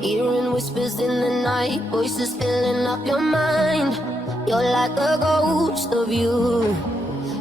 Hearing whispers in the night, voices filling up your mind. You're like a ghost of you.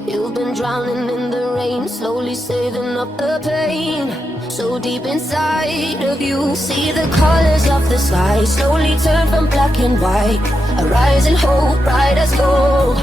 You've been drowning in the rain, slowly saving up the pain. So deep inside of you, see the colors of the sky slowly turn from black and white. A rising hope, bright as gold.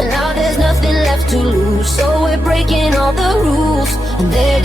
And now there's nothing left to lose, so we're breaking all the rules. And they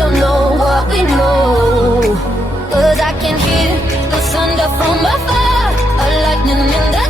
Cause I can hear the thunder from afar. A lightning in the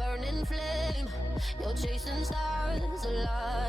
burning flame. You're chasing stars alive.